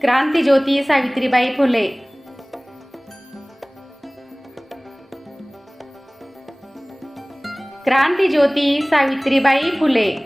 क्रांतीज्योती सावित्रीबाई फुले. क्रांतीज्योती सावित्रीबाई फुले.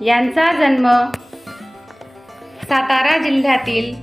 यांचा जन्म सातारा जिल्ह्यातील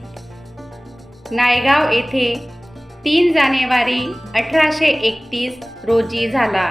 नायगाव येथे तीन जानेवारी अठराशे एकतीस रोजी झाला.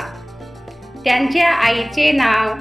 त्यांच्या आईचे नाव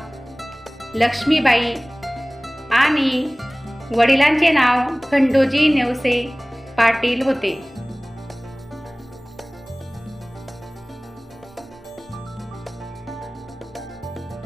लक्ष्मीबाई आणि वडिलांचे नाव खंडोजी नेवसे पाटील होते.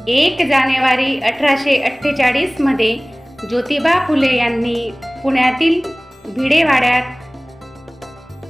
एक जानेवारी अठराशे अठ्ठेचाळीसमध्ये ज्योतिबा फुले यांनी पुण्यातील भिडेवाड्यात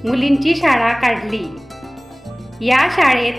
मुलींची शाळा काढली. या शाळेत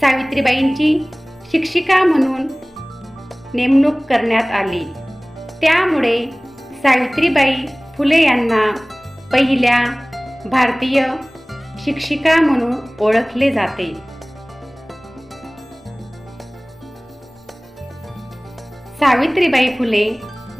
सावित्रीबाईंची शिक्षिका म्हणून नेमणूक करण्यात आली. त्यामुळे सावित्रीबाई फुले यांना पहिल्या भारतीय शिक्षिका म्हणून ओळखले जाते. सावित्रीबाई फुले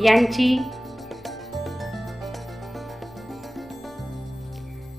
यांची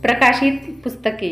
प्रकाशित पुस्तके.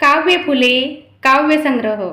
काव्य फुले काव्यसंग्रह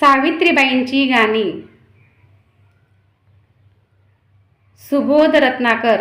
सावित्रीबाईंची गाणी. सुबोध रत्नाकर.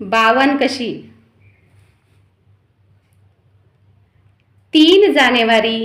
बावन कशी. तीन जानेवारी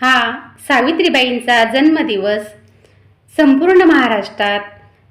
हा सावित्रीबाईंचा जन्मदिवस संपूर्ण महाराष्ट्रात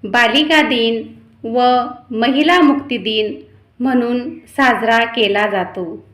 बालिका दिन व महिला मुक्ती दिन म्हणून साजरा केला जातो.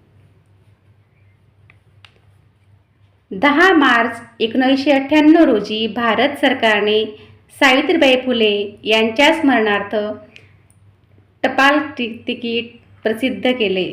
दहा मार्च एकोणीसशे अठ्ठ्याण्णव रोजी भारत सरकारने सावित्रीबाई फुले यांच्या स्मरणार्थ टपाल तिकीट प्रसिद्ध केले.